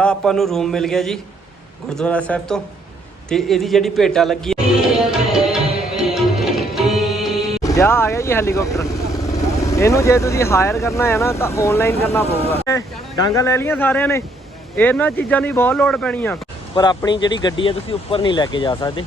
ਆ ਆਪਾਂ ਨੂੰ ਰੂਮ ਮਿਲ ਗਿਆ ਜੀ, ਗੁਰਦੁਆਰਾ ਸਾਹਿਬ ਤੋਂ, ਤੇ ਇਹਦੀ ਜਿਹੜੀ ਭੇਟਾ ਲੱਗੀ ਵਿਆਹ ਆ ਗਿਆ ਜੀ ਹੈਲੀਕਾਪਟਰ ਇਹਨੂੰ ਜੇ ਤੁਸੀਂ ਹਾਇਰ ਕਰਨਾ ਹੈ ਨਾ, ਤਾਂ ਆਨਲਾਈਨ ਕਰਨਾ ਪਊਗਾ। ਡਾਂਗਾ ਲੈ ਲੀਆਂ ਸਾਰਿਆਂ ਨੇ। ਇਹਨਾਂ ਚੀਜ਼ਾਂ ਦੀ ਬਹੁਤ ਲੋੜ ਪੈਣੀ ਆ ਪਰ ਆਪਣੀ ਜਿਹੜੀ ਗੱਡੀ ਹੈ, ਤੁਸੀਂ ਉੱਪਰ ਨਹੀਂ ਲੈ ਕੇ ਜਾ ਸਕਦੇ।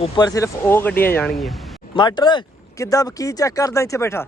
ਉੱਪਰ ਸਿਰਫ ਉਹ ਗੱਡੀਆਂ ਜਾਣਗੀਆਂ। ਮਾਟਰ ਕਿੱਦਾਂ, ਕੀ ਚੈੱਕ ਕਰਦਾ ਇੱਥੇ ਬੈਠਾ?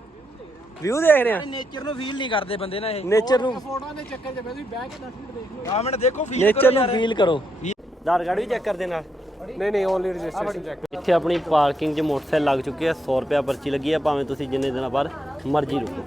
ਵਿਊ ਦੇਖ ਰਿਹਾ ਨੇਚਰ ਨੂੰ ਫੀਲ ਨਹੀਂ ਕਰਦੇ ਬੰਦੇ ਨਾ ਇਹ। ਨੇਚਰ ਨੂੰ ਫੋਟੋਆਂ ਦੇ ਚੱਕਰ 'ਚ ਵੀ ਬਹਿ ਕੇ 10 ਮਿੰਟ ਦੇਖ ਲਓ। 10 ਮਿੰਟ ਦੇਖੋ ਫੀਲ ਨੇਚਰ ਨੂੰ ਫੀਲ ਕਰੋ। ਆਧਾਰ ਕਾਰਡ ਵੀ ਚੈੱਕ ਕਰਦੇ ਨਾਲ। ਨਹੀਂ ਨਹੀਂ ਓਨਲੀ ਰਜਿਸਟ੍ਰੇਸ਼ਨ ਚੈੱਕ ਇੱਥੇ ਆਪਣੀ ਪਾਰਕਿੰਗ 'ਚ ਮੋਟਰਸਾਈਕਲ ਲੱਗ ਚੁੱਕੇ ਆ 100 ਰੁਪਿਆ ਪਰਚੀ ਲੱਗੀ ਆ ਭਾਵੇਂ ਤੁਸੀਂ ਜਿੰਨੇ ਦਿਨਾਂ ਬਾਅਦ ਮਰਜ਼ੀ ਰੁਕੋ।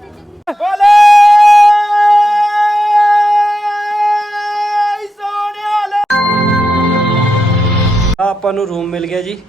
ਆ ਆਪਾਂ ਨੂੰ ਰੂਮ ਮਿਲ ਗਿਆ ਜੀ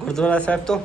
ਗੁਰਦੁਆਰਾ ਸਾਹਿਬ ਤੋਂ।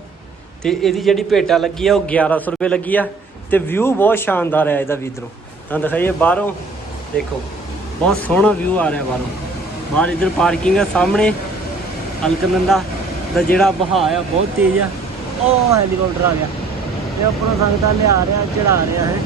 ਤੇ ਇਹਦੀ ਜਿਹੜੀ ਭੇਟਾ ਲੱਗੀ ਆ ਉਹ 1100 ਰੁਪਏ ਲੱਗੀ ਆ। ਤੇ ਵਿਊ ਬਹੁਤ ਸ਼ਾਨਦਾਰ ਆ ਇਹਦਾ ਵੀ ਇਧਰੋਂ। ਤੁਹਾਨੂੰ ਦਿਖਾਈਏ ਬਾਹਰੋਂ, ਦੇਖੋ, ਬਹੁਤ ਸੋਹਣਾ ਵਿਊ ਆ ਰਿਹਾ ਬਾਹਰੋਂ। ਬਾਹਰ ਇਧਰ ਪਾਰਕਿੰਗ ਆ, ਸਾਹਮਣੇ ਅਲਕਨੰਦਾ ਦਾ ਜਿਹੜਾ ਬਹਾਅ ਆ, ਬਹੁਤ ਤੇਜ਼ ਆ। ਉਹ ਹੈਲੀਕਾਪਟਰ ਆ ਗਿਆ। ਤੇ ਆਪਣਾ ਸੰਗਤਾਂ ਲਿਆ ਰਿਹਾ, ਚੜਾ ਰਿਹਾ ਹੈ।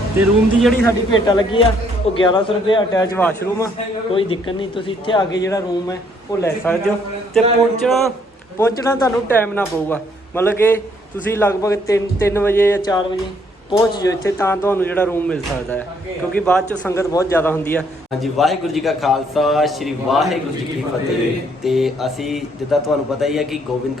ਤੇ ਰੂਮ ਦੀ ਜਿਹੜੀ ਸਾਡੀ ਭੇਟਾ ਲੱਗੀ ਆ, ਉਹ 1100 ਰੁਪਏ ਅਟੈਚ ਵਾਸ਼ਰੂਮ ਆ। ਕੋਈ ਦਿੱਕਤ ਨਹੀਂ, ਤੁਸੀਂ ਇੱਥੇ ਆ ਕੇ ਜਿਹੜਾ ਰੂਮ ਹੈ, ਉਹ ਲੈ ਸਕਦੇ ਹੋ। ਤੇ ਪਹੁੰਚਣਾ ਪਹੁੰਚਣਾ ਤੁਹਾਨੂੰ ਟਾਈਮ ਨਾ ਪਊਗਾ। ਮਤਲਬ ਕਿ ਤੁਸੀਂ ਲਗਭਗ 3 3 ਵਜੇ ਜਾਂ 4 ਵਜੇ ਪਹੁੰਚ ਜਾਓ ਇੱਥੇ ਤਾਂ ਤੁਹਾਨੂੰ ਜਿਹੜਾ ਰੂਮ ਮਿਲ ਸਕਦਾ ਹੈ, ਕਿਉਂਕਿ ਬਾਅਦ ਚ ਸੰਗਤ ਬਹੁਤ ਜ਼ਿਆਦਾ ਹੁੰਦੀ ਆ। ਹਾਂਜੀ, ਵਾਹਿਗੁਰੂ ਜੀ ਕਾ ਖਾਲਸਾ, ਸ੍ਰੀ ਵਾਹਿਗੁਰੂ ਜੀ ਕੀ ਫਤਿਹ। ਤੇ ਅਸੀਂ, ਜਿੱਦਾਂ ਤੁਹਾਨੂੰ ਪਤਾ ਹੀ ਹੈ ਕਿ ਗੋਬਿੰਦ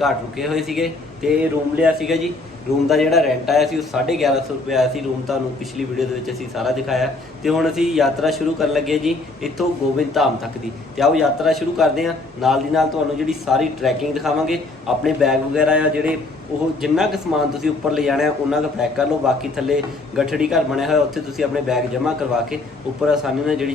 ਘਾਟ ਰੁਕੇ ਹੋਏ ਸੀਗੇ ਤੇ ਰੂਮ ਲਿਆ ਸੀਗਾ ਜੀ। ਰੂਮ ਦਾ ਜਿਹੜਾ ਰੈਂਟ ਆਇਆ ਸੀ ਉਹ 1150 ਰੁਪਏ ਆਇਆ ਸੀ। ਰੂਮ ਤੁਹਾਨੂੰ ਪਿਛਲੀ ਵੀਡੀਓ ਦੇ ਵਿੱਚ ਅਸੀਂ ਸਾਰਾ ਦਿਖਾਇਆ। ਤੇ ਹੁਣ ਅਸੀਂ ਯਾਤਰਾ ਸ਼ੁਰੂ ਕਰਨ ਲੱਗੇ ਜੀ ਇੱਥੋਂ ਗੋਬਿੰਦ ਧਾਮ ਤੱਕ ਦੀ। ਤੇ ਆਓ ਯਾਤਰਾ ਸ਼ੁਰੂ ਕਰਦੇ ਹਾਂ। ਨਾਲ ਦੀ ਨਾਲ ਤੁਹਾਨੂੰ ਜਿਹੜੀ ਸਾਰੀ ਟਰੈਕਿੰਗ ਦਿਖਾਵਾਂਗੇ। ਆਪਣੇ ਬੈਗ ਵਗੈਰਾ ਆ ਜਿਹੜੇ ਉਹ ਜਿੰਨਾ ਕੁ ਸਮਾਨ ਤੁਸੀਂ ਉੱਪਰ ਲੈ ਜਾਣਾ ਹੈ, ਉਹਨਾਂ ਕੁ ਪੈਕ ਕਰ ਲਓ। ਬਾਕੀ ਥੱਲੇ ਗੱਠੜੀ ਘਰ ਬਣਿਆ ਹੋਇਆ, ਉੱਥੇ ਤੁਸੀਂ ਆਪਣੇ ਬੈਗ ਜਮ੍ਹਾਂ ਕਰਵਾ ਕੇ ਉੱਪਰ ਆਸਾਨੀ ਨਾਲ ਜਿਹੜੀ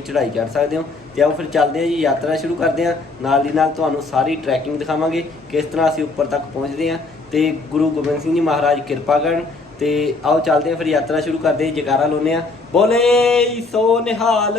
ਚੜ੍ਹਾਈ ਚੜ੍ਹ ਸਕਦੇ ਹੋ। ਤੇ ਆਓ ਫਿਰ ਚੱਲਦੇ ਹਾਂ ਜੀ, ਯਾਤਰਾ ਸ਼ੁਰੂ ਕਰਦੇ ਹਾਂ। ਨਾਲ ਦੀ ਨਾਲ ਤੁਹਾਨੂੰ ਸਾਰੀ ਟਰੈਕਿੰਗ ਦਿਖਾਵਾਂਗੇ ਕਿਸ ਤਰ੍ਹਾਂ ਅਸੀਂ ਉੱਪਰ ਤੱਕ ਪਹੁੰਚਦੇ ਹਾਂ। ਤੇ ਗੁਰੂ ਗੋਬਿੰਦ ਸਿੰਘ ਜੀ ਮਹਾਰਾਜ ਕਿਰਪਾ ਕਰਨ ਤੇ ਆਓ ਚੱਲਦੇ ਹਾਂ ਫਿਰ ਯਾਤਰਾ ਸ਼ੁਰੂ ਕਰਦੇ ਹਾਂ, ਜਕਾਰਾ ਲਾਉਂਦੇ ਹਾਂ। ਬੋਲੇ ਸੋ ਨਿਹਾਲ।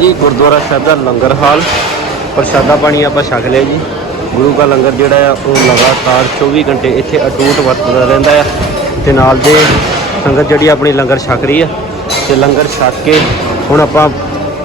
ਜੀ ਗੁਰਦੁਆਰਾ ਸਾਹਿਬ ਦਾ ਲੰਗਰ ਹਾਲ, ਪ੍ਰਸ਼ਾਦਾ ਪਾਣੀ ਆਪਾਂ ਛਕ ਲਿਆ ਜੀ। ਗੁਰੂ ਦਾ ਲੰਗਰ ਜਿਹੜਾ ਆ, ਉਹ ਲਗਾਤਾਰ 24 ਘੰਟੇ ਇੱਥੇ ਅਟੂਟ ਵਰਤਦਾ ਰਹਿੰਦਾ ਆ। ਤੇ ਨਾਲ ਦੇ ਸੰਗਤ ਜਿਹੜੀ ਆਪਣੀ ਲੰਗਰ ਛਕ ਰਹੀ ਆ, ਤੇ ਲੰਗਰ ਛਕ ਕੇ ਹੁਣ ਆਪਾਂ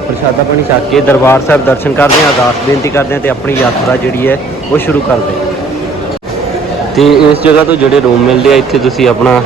ਪ੍ਰਸ਼ਾਦਾ ਪਾਣੀ ਛਕ ਕੇ ਦਰਬਾਰ ਸਾਹਿਬ ਦਰਸ਼ਨ ਕਰਦੇ ਹਾਂ, ਅਰਦਾਸ ਬੇਨਤੀ ਕਰਦੇ ਹਾਂ ਤੇ ਆਪਣੀ ਯਾਤਰਾ ਜਿਹੜੀ ਹੈ ਉਹ ਸ਼ੁਰੂ ਕਰਦੇ ਆ ਤੇ ਇਸ ਜਗ੍ਹਾ ਤੋਂ ਜਿਹੜੇ ਰੂਮ ਮਿਲਦੇ ਆ, ਇੱਥੇ ਤੁਸੀਂ ਆਪਣਾ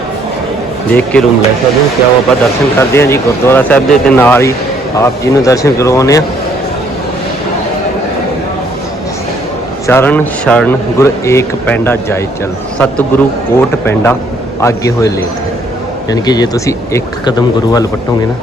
ਦੇਖ ਕੇ ਰੂਮ ਲੈ ਸਕਦੇ ਹੋ। ਤੇ ਆਓ ਆਪਾਂ ਦਰਸ਼ਨ ਕਰਦੇ ਹਾਂ ਜੀ ਗੁਰਦੁਆਰਾ ਸਾਹਿਬ ਦੇ ਤੇ ਨਾਲ ਹੀ ਆਪ ਜੀ ਨੂੰ ਦਰਸ਼ਨ ਕਰਵਾਉਂਦੇ ਆ ਚਰਨ ਸ਼ਰਨ ਗੁਰ ਏਕ ਪੈਂਡਾ ਜਾਇ ਚਲ, ਸਤਿਗੁਰੂ ਕੋਟ ਪੈਂਡਾ ਆਗੇ ਹੋਏ ਲੇਤ ਯਾਨੀ ਕਿ ਜੇ ਤੁਸੀਂ ਇੱਕ ਕਦਮ ਗੁਰੂ ਵੱਲ ਪਟੋਗੇ ਨਾ,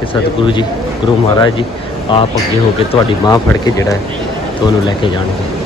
ਤੇ ਸਤਿਗੁਰੂ ਜੀ ਗੁਰੂ ਮਹਾਰਾਜ ਜੀ, ਆਪ ਅੱਗੇ ਹੋ ਕੇ ਤੁਹਾਡੀ ਬਾਹ ਫੜ ਕੇ ਜਿਹੜਾ ਹੈ, ਤੁਹਾਨੂੰ ਲੈ ਕੇ ਜਾਣਗੇ।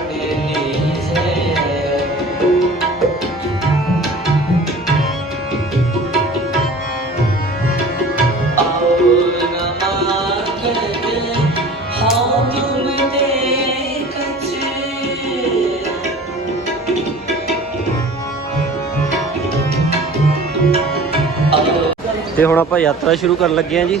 ਆਪਾਂ ਯਾਤਰਾ ਸ਼ੁਰੂ ਕਰਨ ਲੱਗੇ ਹਾਂ ਜੀ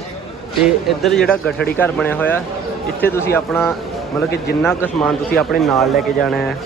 ਤੇ ਇੱਧਰ ਜਿਹੜਾ ਗਠੜੀ ਘਰ ਬਣਿਆ ਹੋਇਆ, ਇੱਥੇ ਤੁਸੀਂ ਆਪਣਾ ਮਤਲਬ ਕਿ ਜਿੰਨਾ ਕੁ ਸਮਾਨ ਤੁਸੀਂ ਆਪਣੇ ਨਾਲ ਲੈ ਕੇ ਜਾਣਾ ਹੈ,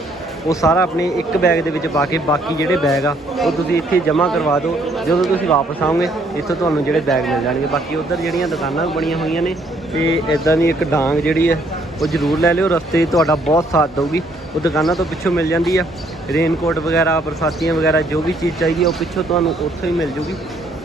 ਉਹ ਸਾਰਾ ਆਪਣੇ ਇੱਕ ਬੈਗ ਦੇ ਵਿੱਚ ਪਾ ਕੇ ਬਾਕੀ ਜਿਹੜੇ ਬੈਗ ਆ, ਉਹ ਤੁਸੀਂ ਇੱਥੇ ਜਮ੍ਹਾਂ ਕਰਵਾ ਦਿਓ, ਜਦੋਂ ਤੁਸੀਂ ਵਾਪਸ ਆਓਗੇ, ਇੱਥੋਂ ਤੁਹਾਨੂੰ ਜਿਹੜੇ ਬੈਗ ਮਿਲ ਜਾਣਗੇ। ਬਾਕੀ ਉੱਧਰ ਜਿਹੜੀਆਂ ਦੁਕਾਨਾਂ ਬਣੀਆਂ ਹੋਈਆਂ ਨੇ, ਤੇ ਇਦਾਂ ਦੀ ਇੱਕ ਡਾਂਗ ਜਿਹੜੀ ਹੈ, ਉਹ ਜ਼ਰੂਰ ਲੈ ਲਿਓ, ਰਸਤੇ ਤੁਹਾਡਾ ਬਹੁਤ ਸਾਥ ਦੇਊਗੀ। ਉਹ ਦੁਕਾਨਾਂ ਤੋਂ ਪਿੱਛੋਂ ਮਿਲ ਜਾਂਦੀ ਆ ਰੇਨਕੋਟ ਵਗੈਰਾ, ਬਰਸਾਤੀਆਂ ਵਗੈਰਾ, ਜੋ ਵੀ ਚੀਜ਼ ਚਾਹੀਦੀ ਆ, ਉਹ ਪਿੱਛੋਂ ਤੁਹਾਨੂੰ ਉੱਥੋਂ ਹੀ ਮਿਲ ਜੂਗੀ।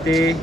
ਤੇ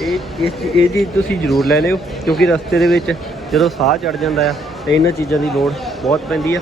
ਇਹ ਇਸ ਇਹ ਚੀਜ਼ ਤੁਸੀਂ ਜ਼ਰੂਰ ਲੈ ਲਿਓ, ਕਿਉਂਕਿ ਰਸਤੇ ਦੇ ਵਿੱਚ ਜਦੋਂ ਸਾਹ ਚੜ ਜਾਂਦਾ ਆ, ਤੇ ਇਹਨਾਂ ਚੀਜ਼ਾਂ ਦੀ ਲੋੜ ਬਹੁਤ ਪੈਂਦੀ ਆ।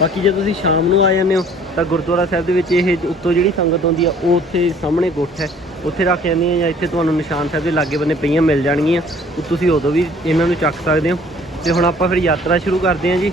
ਬਾਕੀ ਜੇ ਤੁਸੀਂ ਸ਼ਾਮ ਨੂੰ ਆ ਜਾਂਦੇ ਹੋ, ਤਾਂ ਗੁਰਦੁਆਰਾ ਸਾਹਿਬ ਦੇ ਵਿੱਚ ਇਹ ਉੱਤੋਂ ਜਿਹੜੀ ਸੰਗਤ ਆਉਂਦੀ ਆ, ਉਹ ਉੱਥੇ ਸਾਹਮਣੇ ਗੁੱਠ ਹੈ। ਉੱਥੇ ਰੱਖ ਜਾਂਦੀਆਂ ਜਾਂ ਇੱਥੇ ਤੁਹਾਨੂੰ ਨਿਸ਼ਾਨ ਸਾਹਿਬ ਦੇ ਲਾਗੇ ਬੰਨੇ ਪਈਆਂ ਮਿਲ ਜਾਣਗੀਆਂ। ਉਹ ਤੁਸੀਂ ਉਦੋਂ ਵੀ ਇਹਨਾਂ ਨੂੰ ਚੱਕ ਸਕਦੇ ਹੋ। ਤੇ ਹੁਣ ਆਪਾਂ ਫਿਰ ਯਾਤਰਾ ਸ਼ੁਰੂ ਕਰਦੇ ਹਾਂ ਜੀ।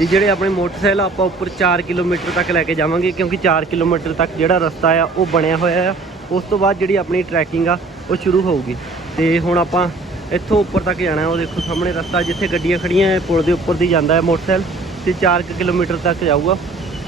ਇਹ ਜਿਹੜੇ ਆਪਣੇ ਮੋਟਰਸਾਈਕਲ ਆਪਾਂ ਉੱਪਰ 4 ਕਿਲੋਮੀਟਰ ਤੱਕ ਲੈ ਕੇ ਜਾਵਾਂਗੇ, ਕਿਉਂਕਿ 4 ਕਿਲੋਮੀਟਰ ਤੱਕ ਜਿਹੜਾ ਰਸਤਾ ਆ, ਉਹ ਬਣਿਆ ਹੋਇਆ ਆ। ਉਸ ਤੋਂ ਬਾਅਦ ਜਿਹੜੀ ਆਪਣੀ ਟਰੈਕਿੰਗ ਆ ਉਹ ਸ਼ੁਰੂ ਹੋਊਗੀ। ਤੇ ਹੁਣ ਆਪਾਂ ਇੱਥੋਂ ਉੱਪਰ ਤੱਕ ਜਾਣਾ ਉਹ ਦੇਖੋ ਸਾਹਮਣੇ ਰਸਤਾ ਜਿੱਥੇ ਗੱਡੀਆਂ ਖੜੀਆਂ ਹੈ, ਪੁਲ ਦੇ ਉੱਪਰ ਦੀ ਜਾਂਦਾ ਹੈ ਮੋਟਰਸਾਈਕਲ ਤੇ 4 ਕਿਲੋਮੀਟਰ ਤੱਕ ਜਾਊਗਾ।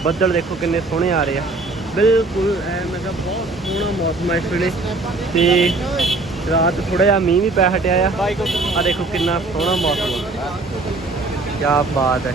ਬੱਦਲ ਦੇਖੋ ਕਿੰਨੇ ਸੋਹਣੇ ਆ ਰਹੇ ਆ। ਬਿਲਕੁਲ, ਐ ਮੈਂ ਕਿਹਾ ਬਹੁਤ ਸੋਹਣਾ ਮੌਸਮ ਹੈ ਇਸ ਵੇਲੇ। ਤੇ ਰਾਤ ਥੋੜਾ ਜਿਹਾ ਮੀਂਹ ਵੀ ਪੈ ਹਟਿਆ ਆ। ਆ ਦੇਖੋ ਕਿੰਨਾ ਸੋਹਣਾ ਮੌਸਮ ਆ ਕੀ ਬਾਤ ਹੈ।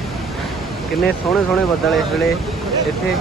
ਕਿੰਨੇ ਸੋਹਣੇ ਸੋਹਣੇ ਬੱਦਲ ਇਸ ਵੇਲੇ ਇੱਥੇ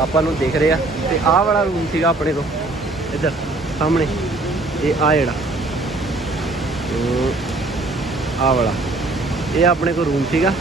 ਆਪਾਂ ਨੂੰ ਦਿਖ ਰਿਹਾ ਤੇ ਆਹ ਵਾਲਾ ਰੂਮ ਸੀਗਾ ਆਪਣੇ ਕੋਲ ਇੱਧਰ। ਸਾਹਮਣੇ, ਇਹ ਆ ਜਿਹੜਾ। ਆਹ ਵਾਲਾ। ਇਹ ਆਪਣੇ ਕੋਲ ਰੂਮ ਸੀਗਾ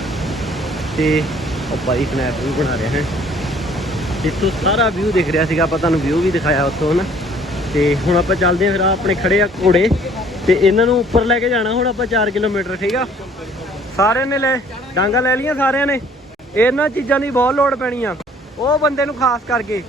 ਤੇ ਉਹ ਬਾਈ ਸਨੈਪ ਵੀ ਬਣਾ ਰਿਹਾ ਹੈ। ਇੱਥੋਂ ਸਾਰਾ ਵਿਊ ਦਿਖ ਰਿਹਾ ਸੀਗਾ, ਆਪਾਂ ਤੁਹਾਨੂੰ ਵਿਊ ਵੀ ਦਿਖਾਇਆ ਉੱਥੋਂ ਨਾ। ਤੇ ਹੁਣ ਆਪਾਂ ਚੱਲਦੇ ਹਾਂ ਫਿਰ ਆਹ ਆਪਣੇ ਖੜੇ ਆ ਘੋੜੇ। ਤੇ ਇਹਨਾਂ ਨੂੰ ਉੱਪਰ ਲੈ ਕੇ ਜਾਣਾ, ਹੁਣ ਆਪਾਂ 4 ਕਿਲੋਮੀਟਰ, ਠੀਕ ਆ? ਸਾਰਿਆਂ ਨੇ ਲੈ, ਡਾਂਗਾ ਲੈ ਲੀਆਂ ਸਾਰਿਆਂ ਨੇ। ਇਹਨਾਂ ਚੀਜ਼ਾਂ ਦੀ ਬਹੁਤ ਲੋੜ ਪੈਣੀ ਆ। ਉਹ ਬੰਦੇ ਨੂੰ ਖਾਸ ਕਰਕੇ।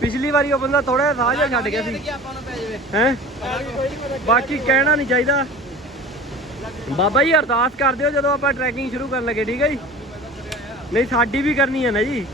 ਪਿਛਲੀ ਵਾਰੀ ਉਹ ਬੰਦਾ ਥੋੜਾ ਜਿਹਾ ਸਾਹ ਜਿਹਾ ਛੱਡ ਗਿਆ ਸੀ। ਹੈ? ਬਾਕੀ ਕਹਿਣਾ ਨਹੀਂ ਚਾਹੀਦਾ। ਬਾਬਾ ਜੀ ਅਰਦਾਸ ਕਰ ਦਿਓ ਜਦੋਂ ਆਪਾਂ ਟਰੈਕਿੰਗ ਸ਼ੁਰੂ ਕਰਨ ਲੱਗੇ ਠੀਕ ਹੈ ਜੀ? ਨਹੀਂ ਸਾਡੀ ਵੀ ਕਰਨੀ ਹੈ ਨਾ ਜੀ।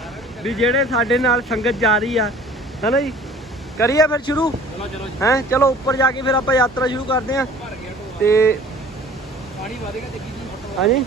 ਵੀ ਜਿਹੜੇ ਸਾਡੇ ਨਾਲ ਸੰਗਤ ਜਾ ਰਹੀ ਆ ਹੈਨਾ ਜੀ? ਕਰੀਏ ਫਿਰ ਸ਼ੁਰੂ? ਹੈ? ਚਲੋ ਉੱਪਰ ਜਾ ਕੇ ਫਿਰ ਆਪਾਂ ਯਾਤਰਾ ਸ਼ੁਰੂ ਕਰਦੇ ਆ ਤੇ ਹਾਂਜੀ?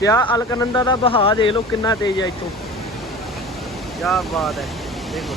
ਤੇ ਆ ਅਲਕਨੰਦਾ ਦਾ ਬਹਾਅ ਦੇਖ ਲਓ ਕਿੰਨਾ ਤੇਜ਼ ਹੈ ਇੱਥੋਂ। ਕੀ ਬਾਤ ਹੈ। ਦੇਖੋ।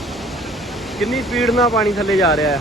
ਕਿੰਨੀ ਸਪੀਡ ਨਾਲ ਪਾਣੀ ਥੱਲੇ ਜਾ ਰਿਹਾ ਹੈ?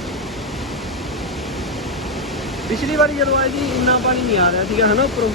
ਪਿਛਲੀ ਵਾਰੀ ਜਦੋਂ ਆਏ ਸੀ ਇੰਨਾ ਪਾਣੀ ਨਹੀਂ ਆ ਰਿਹਾ ਸੀਗਾ ਹਨਾ ਉੱਪਰੋਂ?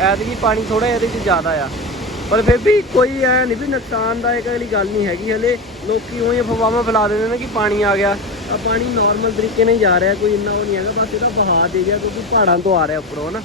ਐਤਕੀ ਪਾਣੀ ਥੋੜਾ ਇਹਦੇ 'ਚ ਜ਼ਿਆਦਾ ਆ। ਪਰ ਫਿਰ ਵੀ ਕੋਈ ਐ ਨਹੀਂ ਵੀ ਨੁਕਸਾਨਦਾਇਕ ਵਾਲੀ ਗੱਲ ਨਹੀਂ ਹੈਗੀ ਹਲੇ। ਲੋਕੀ ਉਹੀ ਅਫਵਾਹਾਂ ਫੈਲਾ ਦਿੰਦੇ ਨੇ ਕਿ ਪਾਣੀ ਆ ਗਿਆ। ਆ ਪਾਣੀ ਨਾਰਮਲ ਤਰੀਕੇ ਨਾਲ ਹੀ ਜਾ ਰਿਹਾ ਕੋਈ ਇੰਨਾ ਉਹ ਨਹੀਂ ਹੈਗਾ ਬਸ ਇਹਦਾ ਬਹਾਅ ਦੇ ਗਿਆ ਕਿਉਂਕਿ ਪਹਾੜਾਂ ਤੋਂ ਆ ਰਿਹਾ ਉੱਪਰੋਂ ਹਨਾ।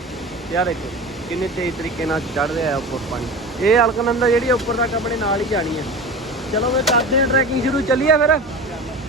ਯਾਰ ਦੇਖੋ ਕਿੰਨੇ ਤੇਜ਼ ਤਰੀਕੇ ਨਾਲ ਚੜ ਰਿਹਾ ਹੈ ਉੱਪਰ ਪਾਣੀ। ਇਹ ਅਲਕਨੰਦਾ ਜਿਹੜੀ ਹੈ ਉੱਪਰ ਤੱਕ ਆਪਣੇ ਨਾਲ ਹੀ ਜਾਣੀ ਹੈ। ਚਲੋ ਫਿਰ ਕਰਦੇ ਹਾਂ ਟਰੈਕਿੰਗ ਸ਼ੁਰੂ ਚੱਲੀਏ ਫਿਰ।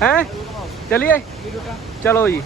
ਹੈ? ਚੱਲੀਏ? ਚਲੋ ਜੀ।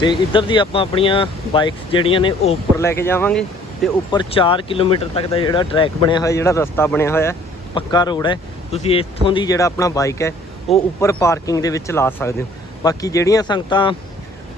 ਤੇ ਇੱਧਰ ਦੀ ਆਪਾਂ ਆਪਣੀਆਂ ਬਾਈਕਸ ਜਿਹੜੀਆਂ ਨੇ ਉਹ ਉੱਪਰ ਲੈ ਕੇ ਜਾਵਾਂਗੇ ਤੇ ਉੱਪਰ 4 ਕਿਲੋਮੀਟਰ ਤੱਕ ਦਾ ਜਿਹੜਾ ਟਰੈਕ ਬਣਿਆ ਹੋਇਆ, ਜਿਹੜਾ ਰਸਤਾ ਬਣਿਆ ਹੋਇਆ ਪੱਕਾ ਰੋਡ ਹੈ। ਤੁਸੀਂ ਇੱਥੋਂ ਦੀ ਜਿਹੜਾ ਆਪਣਾ ਬਾਈਕ ਹੈ, ਉਹ ਉੱਪਰ ਪਾਰਕਿੰਗ ਦੇ ਵਿੱਚ ਲਾ ਸਕਦੇ ਹੋ। ਬਾਕੀ ਜਿਹੜੀਆਂ ਸੰਗਤਾਂ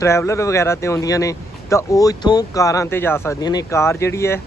ਟਰੈਵਲਰ ਵਗੈਰਾ ਤੇ ਆਉਂਦੀਆਂ ਨੇ, ਤਾਂ ਉਹ ਇੱਥੋਂ ਕਾਰਾਂ ਤੇ ਜਾ ਸਕਦੀਆਂ ਨੇ। ਕਾਰ ਜਿਹੜੀ ਹੈ,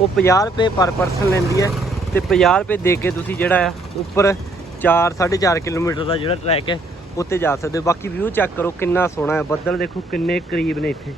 ਉਹ 50 ਰੁਪਏ ਪਰ ਪਰਸਨ ਲੈਂਦੀ ਹੈ ਤੇ 50 ਰੁਪਏ ਦੇ ਕੇ ਤੁਸੀਂ ਜਿਹੜਾ ਆ ਉੱਪਰ 4 4.5 ਕਿਲੋਮੀਟਰ ਦਾ ਜਿਹੜਾ ਟਰੈਕ ਹੈ, ਉੱਤੇ ਜਾ ਸਕਦੇ ਹੋ। ਬਾਕੀ ਵਿਊ ਚੈੱਕ ਕਰੋ ਕਿੰਨਾ ਸੋਹਣਾ ਹੈ। ਬੱਦਲ ਦੇਖੋ ਕਿੰਨੇ ਕਰੀਬ ਨੇ ਇੱਥੇ।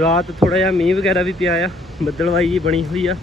ਰਾਤ ਥੋੜਾ ਜਿਹਾ ਮੀਂਹ ਵਗੈਰਾ ਵੀ ਪਿਆ ਆ। ਬੱਦਲਵਾਈ ਜੀ ਬਣੀ ਹੋਈ ਆ।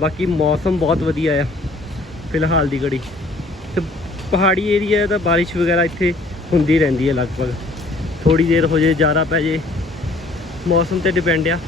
ਬਾਕੀ ਮੌਸਮ ਬਹੁਤ ਵਧੀਆ ਆ, ਫਿਲਹਾਲ ਦੀ ਘੜੀ। ਤੇ ਪਹਾੜੀ ਏਰੀਆ ਤਾਂ ਬਾਰਿਸ਼ ਵਗੈਰਾ ਇੱਥੇ ਹੁੰਦੀ ਰਹਿੰਦੀ ਹੈ ਲਗਭਗ। ਥੋੜੀ ਦੇਰ ਹੋ ਜੇ, ਜ਼ਿਆਦਾ ਪੈ ਜੇ। ਮੌਸਮ ਤੇ ਡਿਪੈਂਡ ਆ।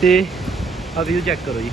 ਤੇ ਆ ਵਿਊ ਚੈੱਕ ਕਰੋ ਜੀ।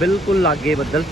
ਬਿਲਕੁਲ ਲਾਗੇ ਬੱਦਲ।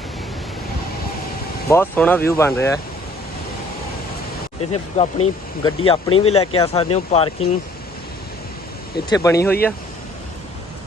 ਬਹੁਤ ਸੋਹਣਾ ਵਿਊ ਬਣ ਰਿਹਾ ਹੈ। ਇੱਥੇ ਆਪਣੀ ਗੱਡੀ ਆਪਣੀ ਵੀ ਲੈ ਕੇ ਆ ਸਕਦੇ ਹੋ ਪਾਰਕਿੰਗ ਇੱਥੇ ਬਣੀ ਹੋਈ ਆ।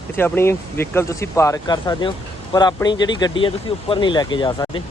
ਇੱਥੇ ਆਪਣੀ ਵਹੀਕਲ ਤੁਸੀਂ ਪਾਰਕ ਕਰ ਸਕਦੇ ਹੋ, ਪਰ ਆਪਣੀ ਜਿਹੜੀ ਗੱਡੀ ਆ ਤੁਸੀਂ ਉੱਪਰ ਨਹੀਂ ਲੈ ਕੇ ਜਾ ਸਕਦੇ।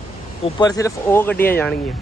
ਉੱਪਰ ਸਿਰਫ ਉਹ ਗੱਡੀਆਂ ਜਾਣਗੀਆਂ,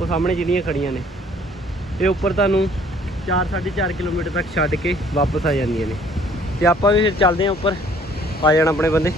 ਉਹ ਸਾਹਮਣੇ ਜਿਹੜੀਆਂ ਖੜੀਆਂ ਨੇ। ਇਹ ਉੱਪਰ ਤੁਹਾਨੂੰ 4 4.5 ਕਿਲੋਮੀਟਰ ਤੱਕ ਛੱਡ ਕੇ ਵਾਪਸ ਆ ਜਾਂਦੀਆਂ ਨੇ। ਤੇ ਆਪਾਂ ਵੀ ਫਿਰ ਚੱਲਦੇ ਹਾਂ ਉੱਪਰ, ਆ ਜਾਣ ਆਪਣੇ ਬੰਦੇ।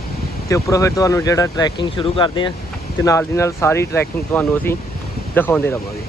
ਤੇ ਉੱਪਰੋਂ ਫਿਰ ਤੁਹਾਨੂੰ ਜਿਹੜਾ ਟਰੈਕਿੰਗ ਸ਼ੁਰੂ ਕਰਦੇ ਆ ਤੇ ਨਾਲ ਦੀ ਨਾਲ ਸਾਰੀ ਟਰੈਕਿੰਗ ਤੁਹਾਨੂੰ ਅਸੀਂ ਦਿਖਾਉਂਦੇ ਰਵਾਂਗੇ।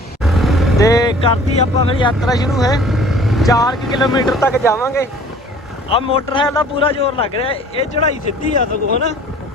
ਤੇ ਕਰਤੀ ਆਪਾਂ ਫਿਰ ਯਾਤਰਾ ਸ਼ੁਰੂ ਹੈ। 4 ਕਿਲੋਮੀਟਰ ਤੱਕ ਜਾਵਾਂਗੇ। ਆ ਮੋਟਰਸਾਈਕਲ ਦਾ ਪੂਰਾ ਜ਼ੋਰ ਲੱਗ ਰਿਹਾ। ਇਹ ਚੜਾਈ ਸਿੱਧੀ ਆ ਸਗੋਂ, ਹਨਾ?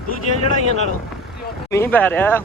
ਦੂਜੀਆਂ ਚੜਾਈਆਂ ਨਾਲੋਂ। ਮੀਂਹ ਪੈ ਰਿਹਾ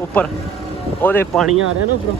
ਉੱਪਰ। ਉਹਦੇ ਪਾਣੀ ਆ ਰਿਹਾ ਨਾ ਉੱਪਰੋਂ।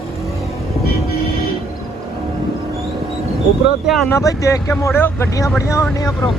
ਉੱਪਰੋਂ ਧਿਆਨ ਨਾਲ ਭਾਈ ਦੇਖ ਕੇ ਮੋੜਿਓ, ਗੱਡੀਆਂ ਬੜੀਆਂ ਹੋਣੀਆਂ ਉੱਪਰੋਂ।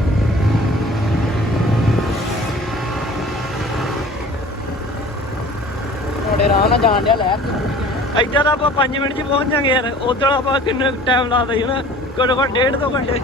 ਤੁਹਾਡੇ ਰਾਹ ਨਾਲ ਜਾਣ ਡਿਆ ਲੈ ਇੱਧਰ ਆਪਾਂ 5 ਮਿੰਟ 'ਚ ਪਹੁੰਚ ਜਾਾਂਗੇ ਯਾਰ ਉਧਰ ਆਪਾਂ ਕਿੰਨੇ ਟਾਈਮ ਲਾਦਾ ਸੀ ਨਾ ਘੱਟੋ ਘੱਟ ਡੇਢ ਦੋ ਘੰਟੇ।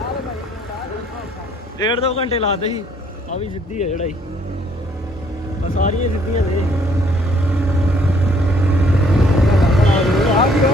ਡੇਢ ਦੋ ਘੰਟੇ ਲਾਦੇ ਸੀ ਆ ਵੀ ਸਿੱਧੀ ਹੈ ਜਿਹੜਾ ਆ ਸਾਰੀਆਂ ਸਿੱਧੀਆਂ ਨੇ। ਆ ਵੀਰੋ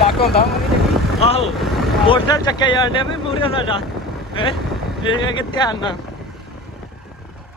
ਲੱਕ ਹੁੰਦਾ। ਆਹੋ ਮੋਟਰ ਚੱਕੇ ਜਾਂਦੇ ਵੀ ਮੂਰੇ ਸਾਡਾ। ਹੈ? ਇਹ ਕਿ ਧਿਆਨ ਨਾਲ।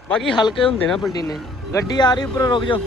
ਬਾਕੀ ਹਲਕੇ ਹੁੰਦੇ ਨਾ ਪਲਟੀਨੇ ਗੱਡੀ ਆ ਰਹੀ ਉੱਪਰ ਰੁਕ ਜਾਓ।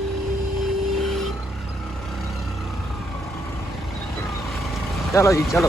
ਚਲੋ ਜੀ ਚਲੋ।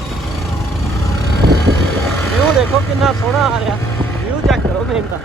ਵਿਊ ਦੇਖੋ ਕਿੰਨਾ ਸੋਹਣਾ ਆ ਰਿਹਾ। ਵਿਊ ਚੈੱਕ ਕਰੋ ਮੇਨ ਤਾਂ।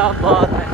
ਆ ਬਾਤ ਹੈ।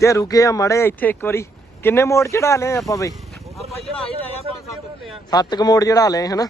ਤੇ ਰੁਕੇ ਆ ਮੜੇ ਇੱਥੇ ਇੱਕ ਵਾਰੀ। ਕਿੰਨੇ ਮੋੜ ਚੜਾ ਲਏ ਆਪਾਂ ਬਈ? ਆਪਾਂ ਚੜਾਈ ਲਿਆ ਪੰਜ ਸੱਤ। ਸੱਤ ਕ ਮੋੜ ਚੜਾ ਲਏ ਹਨਾ?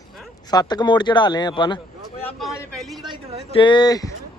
ਸੱਤ ਕ ਮੋੜ ਚੜਾ ਲਏ ਆਪਾਂ ਨਾ ਓਏ ਆਪਾਂ ਹਜੇ ਪਹਿਲੀ ਚੜਾਈ ਤੇ ਬਣਾਈ ਤੇ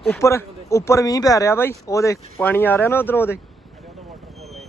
ਉੱਪਰ ਉੱਪਰ ਮੀਂਹ ਪੈ ਰਿਹਾ ਬਾਈ ਉਹਦੇ ਪਾਣੀ ਆ ਰਿਹਾ ਨਾ ਉਧਰੋਂ ਉਹਦੇ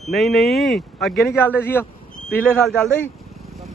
ਨਹੀਂ ਨਹੀਂ, ਅੱਗੇ ਨਹੀਂ ਚੱਲਦੇ ਸੀ ਉਹ, ਪਿਛਲੇ ਸਾਲ ਚੱਲਦੇ ਸੀ।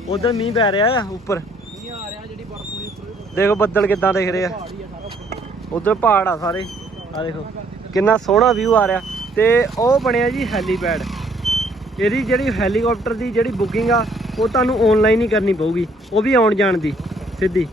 ਉਧਰ ਮੀਂਹ ਪੈ ਰਿਹਾ ਆ, ਉੱਪਰ। ਨਹੀਂ ਆ ਰਿਹਾ ਜਿਹੜੀ ਬਰਫ ਪੂਰੀ ਉੱਪਰ ਦੇਖੋ ਬੱਦਲ ਕਿੱਦਾਂ ਦਿਖ ਰਹੇ ਆ। ਪਹਾੜੀ ਉਧਰ ਪਹਾੜ ਆ ਸਾਰੇ ਆ ਦੇਖੋ, ਕਿੰਨਾ ਸੋਹਣਾ ਵਿਊ ਆ ਰਿਹਾ। ਤੇ ਉਹ ਬਣਿਆ ਜੀ ਹੈਲੀਪੈਡ। ਇਹਦੀ ਜਿਹੜੀ ਹੈਲੀਕਾਪਟਰ ਦੀ ਜਿਹੜੀ ਬੁਕਿੰਗ ਆ, ਉਹ ਤੁਹਾਨੂੰ ਆਨਲਾਈਨ ਹੀ ਕਰਨੀ ਪਊਗੀ, ਉਹ ਵੀ ਆਉਣ ਜਾਣ ਦੀ, ਸਿੱਧੀ।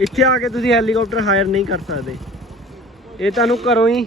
ਇੱਥੇ ਆ ਕੇ ਤੁਸੀਂ ਹੈਲੀਕਾਪਟਰ ਹਾਇਰ ਨਹੀਂ ਕਰ ਸਕਦੇ। ਇਹ ਤੁਹਾਨੂੰ ਘਰੋਂ ਹੀ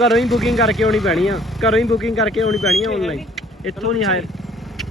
ਘਰੋਂ ਹੀ ਬੁਕਿੰਗ ਕਰਕੇ ਆਉਣੀ ਪੈਣੀ ਆ। ਘਰੋਂ ਹੀ ਬੁਕਿੰਗ ਕਰਕੇ ਆਉਣੀ ਪੈਣੀ ਆ ਆਨਲਾਈਨ ਇੱਥੋਂ ਨਹੀਂ ਹਾਇਰ।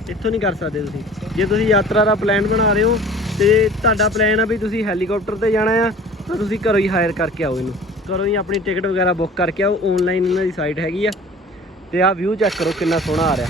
ਇੱਥੋਂ ਨਹੀਂ ਕਰ ਸਕਦੇ ਤੁਸੀਂ। ਜੇ ਤੁਸੀਂ ਯਾਤਰਾ ਦਾ ਪਲਾਨ ਬਣਾ ਰਹੇ ਹੋ ਤੇ ਤੁਹਾਡਾ ਪਲਾਨ ਆ ਵੀ ਤੁਸੀਂ ਹੈਲੀਕਾਪਟਰ ਤੇ ਜਾਣਾ ਆ ਤਾਂ ਤੁਸੀਂ ਘਰੋਂ ਹੀ ਹਾਇਰ ਕਰਕੇ ਆਓ ਇਹਨੂੰ। ਘਰੋਂ ਹੀ ਆਪਣੀ ਟਿਕਟ ਵਗੈਰਾ ਬੁੱਕ ਕਰਕੇ ਆਓ। ਆਨਲਾਈਨ ਇਹਨਾਂ ਦੀ ਸਾਈਟ ਹੈਗੀ ਆ। ਤੇ ਆਹ ਵਿਊ ਚੈੱਕ ਕਰੋ ਕਿੰਨਾ ਸੋਹਣਾ ਆ ਰਿਹਾ।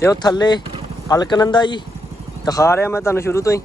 ਤੇ ਉਹ ਥੱਲੇ ਅਲਕਨੰਦਾ ਜੀ ਦਿਖਾ ਰਿਹਾ ਮੈਂ ਤੁਹਾਨੂੰ ਸ਼ੁਰੂ ਤੋਂ ਹੀ।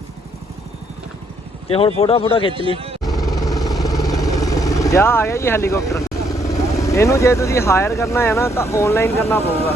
ਤੇ ਹੁਣ ਫੋਟੋ ਫੋਟੋ ਖਿੱਚ ਲਈ ਵਿਆਹ ਆ ਗਿਆ ਜੀ ਹੈਲੀਕਾਪਟਰ। ਇਹਨੂੰ ਜੇ ਤੁਸੀਂ ਹਾਇਰ ਕਰਨਾ ਹੈ ਨਾ ਤਾਂ ਆਨਲਾਈਨ ਕਰਨਾ ਪਊਗਾ।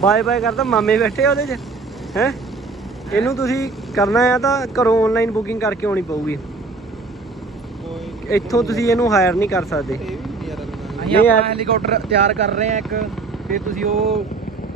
ਬਾਏ ਬਾਏ ਕਰਦਾ ਮਾਮੇ ਬੈਠੇ ਉਹਦੇ 'ਚ। ਹੈ? ਇਹਨੂੰ ਤੁਸੀਂ ਕਰਨਾ ਹੈ ਤਾਂ ਘਰੋਂ ਆਨਲਾਈਨ ਬੁਕਿੰਗ ਕਰਕੇ ਆਉਣੀ ਪਊਗੀ। ਇੱਥੋਂ ਤੁਸੀਂ ਇਹਨੂੰ ਹਾਇਰ ਨਹੀਂ ਕਰ ਸਕਦੇ। ਅਸੀਂ। ਆਪਣਾ ਹੈਲੀਕਾਪਟਰ ਤਿਆਰ ਕਰ ਰਹੇ ਆ ਇੱਕ ਤੇ ਤੁਸੀਂ ਉਹ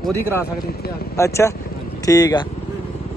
ਉਹਦੀ ਕਰਾ ਸਕਦੇ ਇੱਥੇ ਆ ਕੇ। ਅੱਛਾ ਠੀਕ ਆ।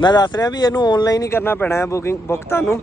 ਮੈਂ ਦੱਸ ਰਿਹਾ ਵੀ ਇਹਨੂੰ ਆਨਲਾਈਨ ਹੀ ਕਰਨਾ ਪੈਣਾ ਹੈ ਬੁਕਿੰਗ ਬੁੱਕ ਤੁਹਾਨੂੰ।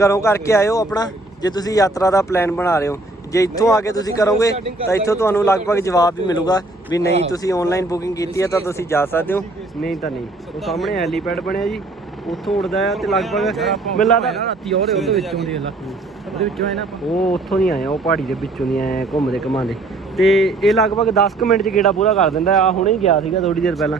ਘਰੋਂ ਕਰਕੇ ਆਇਓ ਆਪਣਾ ਜੇ ਤੁਸੀਂ ਯਾਤਰਾ ਦਾ ਪਲਾਨ ਬਣਾ ਰਹੇ ਹੋ। ਜੇ ਇੱਥੋਂ ਆ ਕੇ ਤੁਸੀਂ ਕਰੋਗੇ ਤਾਂ ਇੱਥੋਂ ਤੁਹਾਨੂੰ ਲਗਭਗ ਜਵਾਬ ਵੀ ਮਿਲੂਗਾ ਵੀ ਨਹੀਂ ਤੁਸੀਂ ਆਨਲਾਈਨ ਬੁਕਿੰਗ ਕੀਤੀ ਹੈ ਤਾਂ ਤੁਸੀਂ ਜਾ ਸਕਦੇ ਹੋ। ਨਹੀਂ ਤਾਂ ਨਹੀਂ ਉਹ ਸਾਹਮਣੇ ਹੈਲੀਪੈਡ ਬਣਿਆ ਜੀ ਉੱਥੋਂ ਉੜਦਾ ਹੈ ਤੇ ਲਗਭਗ ਮੈਨੂੰ ਲੱਗਦਾ ਰਾਤੀ ਉਹਦੇ ਉਹਦੇ ਵਿੱਚੋਂ ਦੇ ਉਹਦੇ ਵਿੱਚੋਂ ਆਏ ਨਾ ਉਹ ਉੱਥੋਂ ਨਹੀਂ ਆਏ ਉਹ ਪਹਾੜੀ ਦੇ ਵਿੱਚੋਂ ਨਹੀਂ ਆਏ ਘੁੰਮਦੇ ਘਮਾਉਂਦੇ। ਤੇ ਇਹ ਲਗਭਗ 10 ਕੁ ਮਿੰਟ 'ਚ ਗੇੜਾ ਪੂਰਾ ਕਰ ਦਿੰਦਾ ਆ ਹੁਣੇ ਹੀ ਗਿਆ ਸੀਗਾ ਥੋੜੀ ਦੇਰ ਪਹਿਲਾਂ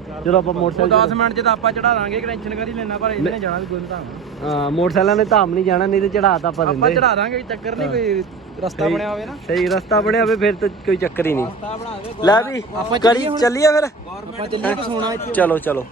ਜਦੋਂ ਆਪਾਂ ਮੋਟਰਸਾਈਕਲ 10 ਮਿੰਟ ਚ ਤਾਂ ਆਪਾਂ ਚੜਾ ਦਾਂਗੇ ਟੈਨਸ਼ਨ ਕਰੀ ਲੈਣਾ ਪਰ ਇਹਨੇ ਜਾਣਾ ਵੀ ਕੋਈ ਨਹੀਂ ਤਾਂ। ਹਾਂ ਮੋਟਰਸਾਈਕਲਾਂ ਦੇ ਧਾਮ ਨਹੀਂ ਜਾਣਾ ਨਹੀਂ ਤੇ ਚੜਾ ਤਾਂ ਆਪਾਂ ਆਪਾਂ ਦਿੰਦੇ। ਚੜਾ ਦਾਂਗੇ ਚੱਕਰ ਨਹੀਂ ਕੋਈ ਰਸਤਾ ਬਣਿਆ ਹੋਵੇ ਨਾ। ਸਹੀ ਰਸਤਾ ਬਣਿਆ ਹੋਵੇ ਫਿਰ ਤਾਂ ਕੋਈ ਚੱਕਰ ਹੀ ਨਹੀਂ। ਲੈ ਵੀ ਕਰੀ ਚੱਲੀਏ ਫਿਰ। ਆਪਾਂ ਚੱਲੀਏ ਕਿ ਸੋਣਾ ਇੱਥੇ। ਚਲੋ ਚਲੋ।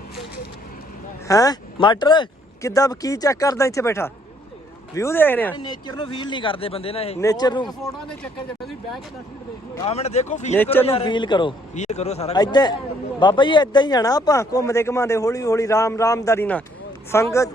ਹੈਂ? ਮਾਟਰ ਕਿੱਦਾਂ ਕੀ ਚੈੱਕ ਕਰਦਾ ਇੱਥੇ ਬੈਠਾ? ਵਿਊ ਦੇਖ ਰਿਹਾ ਨੇਚਰ ਨੂੰ ਫੀਲ ਨਹੀਂ ਕਰਦੇ ਬੰਦੇ ਨਾ ਇਹ। ਨੇਚਰ ਨੂੰ ਫੋਟੋਆਂ ਦੇ ਚੱਕਰ ਚ ਤੁਸੀਂ ਬਹਿ ਕੇ 10 ਮਿੰਟ ਦੇਖੋ ਆ ਮਿੰਟ ਦੇਖੋ ਫੀਲ ਨੇਚਰ ਨੂੰ ਫੀਲ ਕਰੋ। ਫੀਲ ਕਰੋ ਸਾਰਾ ਏਦਾਂ ਬਾਬਾ ਜੀ ਏਦਾਂ ਹੀ ਜਾਣਾ ਆਪਾਂ ਘੁੰਮਦੇ ਘਮਾਉਂਦੇ ਹੌਲੀ ਹੌਲੀ ਰਾਮ ਰਾਮਦਾਰੀ ਨਾਲ। ਸੰਗਤ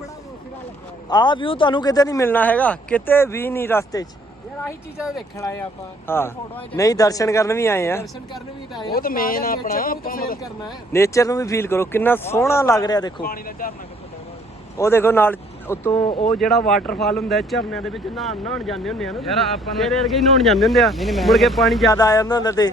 ਆਹ ਵਿਊ ਤੁਹਾਨੂੰ ਕਿਤੇ ਨਹੀਂ ਮਿਲਣਾ ਹੈਗਾ ਕਿਤੇ ਵੀ ਨਹੀਂ ਰਸਤੇ 'ਚ। ਯਾਰ ਆਹੀ ਚੀਜ਼ਾਂ ਦੇਖਣ ਆਏ ਆਪਾਂ। ਹਾਂ। ਨਹੀਂ ਦਰਸ਼ਨ ਕਰਨ ਵੀ ਆਏ ਆ। ਦਰਸ਼ਨ ਕਰਨ ਵੀ ਤਾਂ ਆਏ ਉਹ ਤਾਂ ਮੇਨ ਆਪਣਾ ਆਪਾਂ ਕਰਨਾ ਹੈ। ਨੇਚਰ ਨੂੰ ਵੀ ਫੀਲ ਕਰੋ ਕਿੰਨਾ ਸੋਹਣਾ ਲੱਗ ਰਿਹਾ ਦੇਖੋ। ਪਾਣੀ ਦਾ ਝਰਨਾ ਕਿੱਥੋਂ ਉਹ ਦੇਖੋ ਨਾਲ ਉਤੋਂ ਉਹ ਜਿਹੜਾ ਵਾਟਰਫਾਲ ਹੁੰਦਾ ਝਰਨਿਆਂ ਦੇ ਵਿੱਚ ਨਹਾਉਣ ਨਹਾਉਣ ਜਾਂਦੇ ਹੁੰਦੇ ਆ ਨਾ ਯਾਰ ਆਪਾਂ ਨੂੰ ਤੇਰੇ ਵਰਗੇ ਹੀ ਨਹਾਉਣ ਜਾਂਦੇ ਹੁੰਦੇ ਆ। ਮੁੜ ਕੇ ਪਾਣੀ ਜ਼ਿਆਦਾ ਆ ਜਾਂਦਾ ਹੁੰਦਾ ਤੇ।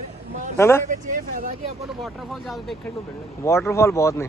ਹਨਾ? ਵਿੱਚ ਇਹ ਫਾਇਦਾ ਕਿ ਆਪਾਂ ਨੂੰ ਵਾਟਰਫਾਲ ਜ਼ਿਆਦਾ ਦੇਖਣ ਨੂੰ ਮਿਲਣਗੇ। ਵਾਟਰਫਾਲ ਬਹੁਤ ਨੇ।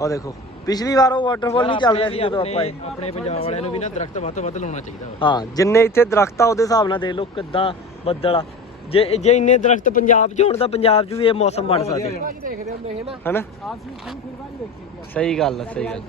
ਉਹ ਦੇਖੋ ਪਿਛਲੀ ਵਾਰ ਉਹ ਵਾਟਰਫਾਲ ਨਹੀਂ ਚੱਲ ਰਿਹਾ ਸੀ ਜਦੋਂ ਆਪਾਂ ਆਏ ਆਪਣੇ ਪੰਜਾਬ ਵਾਲਿਆਂ ਨੂੰ ਵੀ ਨਾ ਦਰਖਤ ਵੱਧ ਤੋਂ ਵੱਧ ਲਾਉਣਾ ਚਾਹੀਦਾ ਹਾਂ ਜਿੰਨੇ ਇੱਥੇ ਦਰਖਤ ਆ ਉਹਦੇ ਹਿਸਾਬ ਨਾਲ ਦੇਖ ਲਓ ਕਿੱਦਾਂ ਬੱਦਲ ਆ। ਜੇ ਜੇ ਇੰਨੇ ਦਰਖਤ ਪੰਜਾਬ 'ਚ ਹੋਣ ਤਾਂ ਪੰਜਾਬ 'ਚ ਵੀ ਇਹ ਮੌਸਮ ਬਣ ਸਕਦੇ ਫਿਲਮਾਂ 'ਚ ਦੇਖਦੇ ਹੁੰਦੇ ਸੀ ਨਾ ਹਨਾ? ਆਪ ਵੀ ਫਿਲਮ ਫਿਲਮਾਂ 'ਚ ਦੇਖੀ ਸੀ ਸਹੀ ਗੱਲ ਆ ਸਹੀ ਗੱਲ।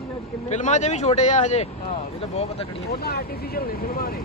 ਫਿਲਮਾਂ 'ਚ ਵੀ ਛੋਟੇ ਆ ਹਜੇ। ਹਾਂ। ਇਹ ਤਾਂ ਬਹੁਤ ਪਤਾ ਕੜੀ ਉਹ ਤਾਂ ਆਰਟੀਫੀਸ਼ੀਅਲ ਨੇ ਫਿਲਮਾਂ ਨੇ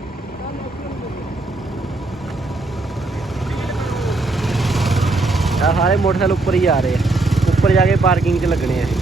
ਆ। ਸਾਰੇ ਮੋਟਰਸਾਈਕਲ ਉੱਪਰ ਹੀ ਆ ਰਹੇ ਆ। ਉੱਪਰ ਜਾ ਕੇ ਪਾਰਕਿੰਗ 'ਚ ਲੱਗਣੇ ਆ ਇਹ।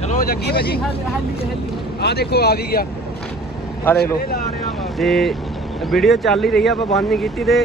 ਚਲੋ ਜੱਗੀ ਭਾਜੀ। ਆ ਦੇਖੋ ਆ ਵੀ ਗਿਆ। ਆ ਲਾ। ਵਾ ਤੇ ਵੀਡੀਓ ਚੱਲ ਹੀ ਰਹੀ ਆ ਆਪਾਂ ਬੰਦ ਨਹੀਂ ਕੀਤੀ ਤੇ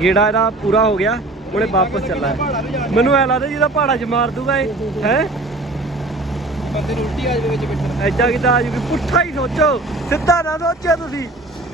ਗੇੜਾ ਇਹਦਾ ਪੂਰਾ ਹੋ ਗਿਆ ਉਹਨੇ ਵਾਪਸ ਚੱਲਾ। ਮੈਨੂੰ ਐ ਲੱਗਦਾ ਜਿਹਦਾ ਪਹਾੜਾ 'ਚ ਮਾਰ ਦੂਗਾ ਇਹ ਹੈ? ਬੰਦੇ ਨੂੰ ਉਲਟੀ ਆ ਜਾਵੇ ਵਿੱਚ ਬੈਠਣ ਐਦਾਂ ਕਿਦਾਂ ਆ ਜੂਗੀ? ਪੁੱਠਾ ਹੀ ਸੋਚੋ ਸਿੱਧਾ ਨਾ ਸੋਚਿਓ ਤੁਸੀਂ।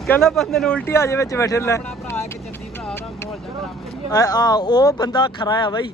ਕਹਿੰਦਾ ਬੰਦੇ ਨੂੰ ਉਲਟੀ ਆ ਜਾਵੇ ਵਿੱਚ ਬੈਠੇ ਲੈ। ਆਪਣਾ ਭਰਾ ਕਿ ਚੰਦੀ ਭਰਾ ਦਾ ਮਾਹੌਲ ਚੱਲ ਆ ਆ, ਉਹ ਬੰਦਾ ਖਰਾ ਆ ਬਾਈ।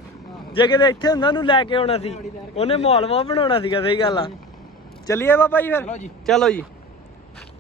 ਜੇ ਕਿਤੇ ਇੱਥੇ ਹੁੰਦਾ ਉਹਨੂੰ ਲੈ ਕੇ ਆਉਣਾ ਸੀ। ਉਹਨੇ ਮਾਹੌਲ ਵਾ ਬਣਾਉਣਾ ਸੀਗਾ ਸਹੀ ਗੱਲ ਆ। ਚੱਲੀਏ ਬਾਬਾ ਜੀ ਫਿਰ। ਚਲੋ ਜੀ।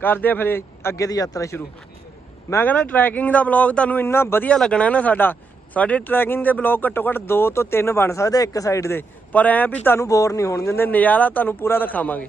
ਕਰਦੇ ਆ ਫਿਰ ਇਹ ਅੱਗੇ ਦੀ ਯਾਤਰਾ ਸ਼ੁਰੂ। ਮੈਂ ਕਹਿੰਦਾ ਟਰੈਕਿੰਗ ਦਾ ਬਲੌਗ ਤੁਹਾਨੂੰ ਇੰਨਾ ਵਧੀਆ ਲੱਗਣਾ ਨਾ ਸਾਡਾ, ਸਾਡੇ ਟਰੈਕਿੰਗ ਦੇ ਬਲੌਗ ਘੱਟੋ ਘੱਟ 2 ਤੋਂ 3 ਬਣ ਸਕਦੇ ਇੱਕ ਸਾਈਡ ਦੇ, ਪਰ ਐ ਵੀ ਤੁਹਾਨੂੰ ਬੋਰ ਨਹੀਂ ਹੋਣ ਦਿੰਦੇ, ਨਜ਼ਾਰਾ ਤੁਹਾਨੂੰ ਪੂਰਾ ਦਿਖਾਵਾਂਗੇ।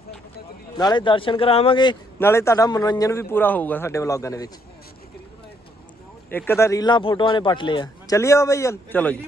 ਨਾਲੇ ਦਰਸ਼ਨ ਕਰਾਵਾਂਗੇ, ਨਾਲੇ ਤੁਹਾਡਾ ਮਨੋਰੰਜਨ ਵੀ ਪੂਰਾ ਹੋਊਗਾ ਸਾਡੇ ਵਲੌਗਾਂ ਦੇ ਵਿੱਚ। ਇੱਕ ਤਾਂ ਰੀਲਾਂ, ਫੋਟੋਆਂ ਨੇ ਪੱਟ ਲਿਆ ਚੱਲੀਏ ਬਾਬਾ ਜੀ, ਚਲੋ ਜੀ।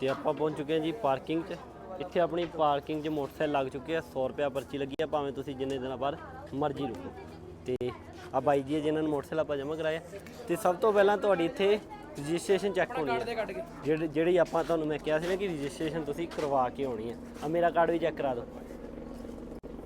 ਤੇ ਆਪਾਂ ਪਹੁੰਚ ਚੁੱਕੇ ਹਾਂ ਜੀ ਪਾਰਕਿੰਗ 'ਚ। ਇੱਥੇ ਆਪਣੀ ਪਾਰਕਿੰਗ 'ਚ ਮੋਟਰਸਾਈਕਲ ਲੱਗ ਚੁੱਕੇ ਆ 100 ਰੁਪਿਆ ਪਰਚੀ ਲੱਗੀ ਆ, ਭਾਵੇਂ ਤੁਸੀਂ ਜਿੰਨੇ ਦਿਨਾਂ ਬਾਅਦ ਮਰਜ਼ੀ ਰੁਕੋ। ਤੇ ਆ ਬਾਈ ਜੀ ਆ ਜਿਨ੍ਹਾਂ ਨੂੰ ਮੋਟਰਸਾਈਕਲ ਆਪਾਂ ਜਮ੍ਹਾਂ ਕਰਾਇਆ। ਤੇ ਸਭ ਤੋਂ ਪਹਿਲਾਂ ਤੁਹਾਡੀ ਇੱਥੇ ਰਜਿਸਟ੍ਰੇਸ਼ਨ ਚੈੱਕ ਹੋਣੀ ਹੈ। ਜਿਹੜੀ ਜਿਹੜੀ ਆਪਾਂ ਤੁਹਾਨੂੰ ਮੈਂ ਕਿਹਾ ਸੀ ਨਾ ਕਿ ਰਜਿਸਟ੍ਰੇਸ਼ਨ ਤੁਸੀਂ ਕਰਵਾ ਕੇ ਆਉਣੀ ਹੈ। ਆ ਮੇਰਾ ਕਾਰਡ ਵੀ ਚੈੱਕ ਕਰਾ ਦਿਓ।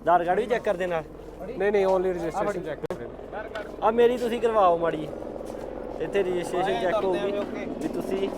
ਆਧਾਰ ਕਾਰਡ ਵੀ ਚੈੱਕ ਕਰ ਦੇ ਨਾਲ? ਨਹੀਂ ਨਹੀਂ ਓਨਲੀ ਰਜਿਸਟ੍ਰੇਸ਼ਨ ਚੈੱਕ ਆ ਮੇਰੀ ਤੁਸੀਂ ਕਰਵਾਓ ਮਾੜੀ। ਇੱਥੇ ਰਜਿਸਟ੍ਰੇਸ਼ਨ ਚੈੱਕ ਹੋਊਗੀ ਵੀ ਤੁਸੀਂ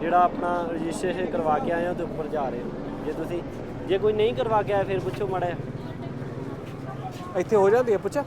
ਜਿਹੜਾ ਆਪਣਾ ਰਜਿਸਟ੍ਰੇਸ਼ਨ ਕਰਵਾ ਕੇ ਆਏ ਹੋ ਤੇ ਉੱਪਰ ਜਾ ਰਹੇ ਹੋ। ਜੇ ਤੁਸੀਂ ਜੇ ਕੋਈ ਨਹੀਂ ਕਰਵਾ ਕੇ ਆਇਆ ਫਿਰ ਪੁੱਛੋ ਮਾੜਾ ਇੱਥੇ ਹੋ ਜਾਂਦੀ ਹੈ ਪੁੱਛ।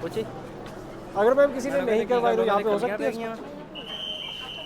ਪੁੱਛੀ अगर मैम किसी ने नहीं करवाई तो यहाँ पे हो सकती है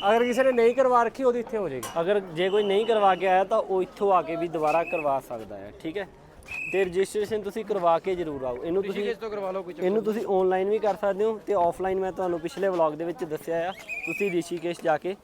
अगर किसी ने नहीं करवा रखी वो इतने हो जाएगी ਅਗਰ ਜੇ ਕੋਈ ਨਹੀਂ ਕਰਵਾ ਕੇ ਆਇਆ ਤਾਂ ਉਹ ਇੱਥੋਂ ਆ ਕੇ ਵੀ ਦੁਬਾਰਾ ਕਰਵਾ ਸਕਦਾ ਹੈ ਠੀਕ ਹੈ ਤੇ ਰਜਿਸਟ੍ਰੇਸ਼ਨ ਤੁਸੀਂ ਕਰਵਾ ਕੇ ਜ਼ਰੂਰ ਆਓ ਇਹਨੂੰ ਤੁਸੀਂ तो करवा लो कुछ ਇਹਨੂੰ ਤੁਸੀਂ ਆਨਲਾਈਨ ਵੀ ਕਰ ਸਕਦੇ ਹੋ ਤੇ ਆਫਲਾਈਨ ਮੈਂ ਤੁਹਾਨੂੰ ਪਿਛਲੇ ਵਲੌਗ ਦੇ ਵਿੱਚ ਦੱਸਿਆ ਆ ਤੁਸੀਂ ਰਿਸ਼ੀਕੇਸ਼ ਜਾ ਕੇ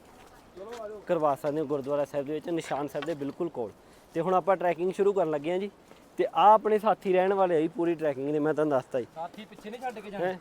ਕਰਵਾ ਸਕਦੇ ਹੋ ਗੁਰਦੁਆਰਾ ਸਾਹਿਬ ਦੇ ਵਿੱਚ ਨਿਸ਼ਾਨ ਸਾਹਿਬ ਦੇ ਬਿਲਕੁਲ ਕੋਲ ਤੇ ਹੁਣ ਆਪਾਂ ਟਰੈਕਿੰਗ ਸ਼ੁਰੂ ਕਰਨ ਲੱਗੇ ਹਾਂ ਜੀ ਤੇ ਆ ਆਪਣੇ ਸਾਥੀ ਰਹਿਣ ਵਾਲੇ ਆ ਜੀ ਪੂਰੀ ਟਰੈਕਿੰਗ ਦੇ ਮੈਂ ਤੁਹਾਨੂੰ ਦੱਸਤਾ ਜੀ। ਸਾਥੀ ਪਿੱਛੇ ਨਹੀਂ ਛੱਡ ਕੇ ਹੈਂ।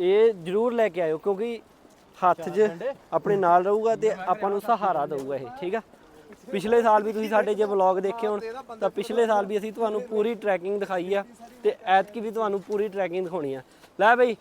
ਇਹ ਜ਼ਰੂਰ ਲੈ ਕੇ ਆਇਓ ਕਿਉਂਕਿ ਹੱਥ 'ਚ ਆਪਣੇ ਨਾਲ ਰਹੂਗਾ ਤੇ ਆਪਾਂ ਨੂੰ ਸਹਾਰਾ ਦਊਗਾ ਇਹ ਠੀਕ ਆ? ਪਿਛਲੇ ਸਾਲ ਵੀ ਤੁਸੀਂ ਸਾਡੇ ਜੇ ਵਲੌਗ ਦੇਖੇ ਹੋਣ ਤਾਂ ਪਿਛਲੇ ਸਾਲ ਵੀ ਅਸੀਂ ਤੁਹਾਨੂੰ ਪੂਰੀ ਟਰੈਕਿੰਗ ਦਿਖਾਈ ਆ ਤੇ ਐਤਕੀ ਵੀ ਤੁਹਾਨੂੰ ਪੂਰੀ ਟਰੈਕਿੰਗ ਦਿਖਾਉਣੀ ਆ। ਲੈ ਬਈ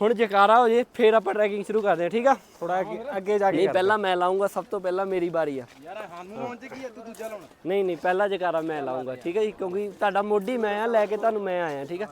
ਹੁਣ ਜਕਾਰਾ ਹੋ ਜੇ ਫੇਰ ਆਪਾਂ ਟਰੈਕਿੰਗ ਸ਼ੁਰੂ ਕਰਦੇ ਆ ਠੀਕ ਆ? ਥੋੜਾ ਅੱਗੇ ਜਾ ਕੇ ਨਹੀਂ ਪਹਿਲਾਂ ਮੈਂ ਲਾਉਂਗਾ ਸਭ ਤੋਂ ਪਹਿਲਾਂ ਮੇਰੀ ਵਾਰੀ ਆ। ਯਾਰ ਸਾਨੂੰ ਹੁਣ ਚ ਕੀ ਹੈ ਤੂੰ ਦੂਜਾ ਲਾਉਣਾ। ਨਹੀਂ ਨਹੀਂ ਪਹਿਲਾ ਜਕਾਰਾ ਮੈਂ ਲਾਉਂਗਾ ਠੀਕ ਹੈ ਜੀ? ਕਿਉਂਕਿ ਤੁਹਾਡਾ ਮੋਢੀ ਮੈਂ ਆ ਲੈ ਕੇ ਤੁਹਾਨੂੰ ਮੈਂ ਆਇਆ ਠੀਕ ਆ।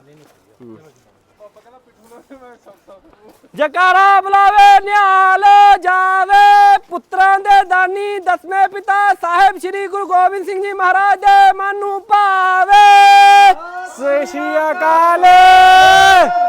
ਜਕਾਰਾ ਬੁਲਾਵੇ ਨਿਹਾਲ ਜਾਵੇ ਪੁੱਤਰਾਂ ਦੇ ਦਾਨੀ ਦਸਵੇਂ ਪਿਤਾ ਸਾਹਿਬ ਸ੍ਰੀ ਗੁਰੂ ਗੋਬਿੰਦ ਸਿੰਘ ਜੀ ਮਹਾਰਾਜ ਦੇ ਮਨ ਨੂੰ ਭਾਵੇ। ਸਤਿ ਸ਼੍ਰੀ ਅਕਾਲ।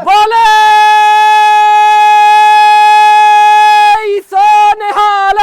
ਬੋਲੇ। ਨਿਹਾਲ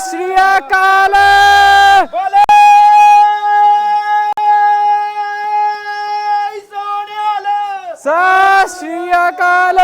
ਸ਼੍ਰੀ ਅਕਾਲ ਬੋਲੇ। ਸਤਿ ਸ਼੍ਰੀ ਅਕਾਲ।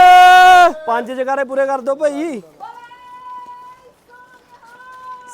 ਪੰਜ ਜਗਾਰੇ ਪੂਰੇ ਕਰ ਦਿਓ ਭਾਈ।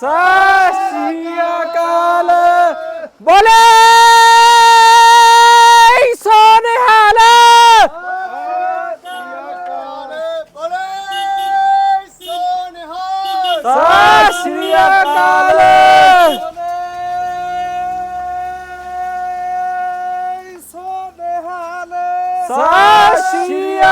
ਸਤਿ ਸ਼੍ਰੀ ਅਕਾਲ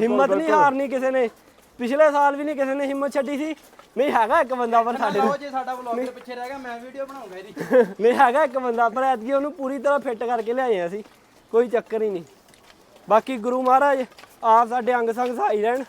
ਹਿੰਮਤ ਨਹੀਂ ਹਾਰਨੀ ਕਿਸੇ ਨੇ। ਪਿਛਲੇ ਸਾਲ ਵੀ ਨਹੀਂ ਕਿਸੇ ਨੇ ਹਿੰਮਤ ਛੱਡੀ ਸੀ। ਨਹੀਂ ਹੈਗਾ ਇੱਕ ਬੰਦਾ ਪਰ ਸਾਡੇ ਨਾਲ। ਜੇ ਸਾਡਾ ਵਲੌਗ ਦੇ ਪਿੱਛੇ ਰਹਿ ਗਿਆ ਮੈਂ ਵੀਡੀਓ ਬਣਾਉਂਗਾ ਇਹਦੀ। ਨਹੀਂ ਹੈਗਾ ਇੱਕ ਬੰਦਾ ਪਰ ਐਤਕੀ ਉਹਨੂੰ ਪੂਰੀ ਤਰ੍ਹਾਂ ਫਿੱਟ ਕਰਕੇ ਲਿਆਏ ਆ ਅਸੀਂ। ਕੋਈ ਚੱਕਰ ਹੀ ਨਹੀਂ। ਬਾਕੀ ਗੁਰੂ ਮਹਾਰਾਜ ਆਪ ਸਾਡੇ ਅੰਗ ਸੰਗ ਸਹਾਈ ਰਹਿਣ।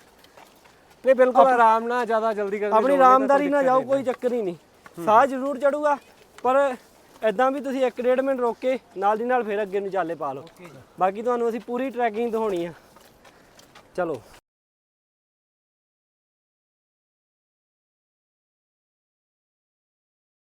ਨਹੀਂ ਬਿਲਕੁਲ ਆਰਾਮ ਨਾਲ ਜ਼ਿਆਦਾ ਜਲਦੀ ਕਰਨ ਆਪਣੀ ਲੋੜ ਨਹੀਂ ਤਾਂ ਰਾਮਦਾਰੀ ਨਾਲ ਜਾਓ। ਕੋਈ ਚੱਕਰ ਹੀ ਨਹੀਂ। ਸਾਹ ਜ਼ਰੂਰ ਚੜੂਗਾ ਪਰ ਐਦਾਂ ਵੀ ਤੁਸੀਂ 1.5 ਮਿੰਟ ਰੋਕ ਕੇ ਨਾਲ ਦੀ ਨਾਲ ਫਿਰ ਅੱਗੇ ਨੂੰ ਚਾਲੇ ਪਾ ਲਓ। ਬਾਕੀ ਤੁਹਾਨੂੰ ਅਸੀਂ ਪੂਰੀ ਟਰੈਕਿੰਗ ਦਿਖਾਉਣੀ ਆ। ਚਲੋ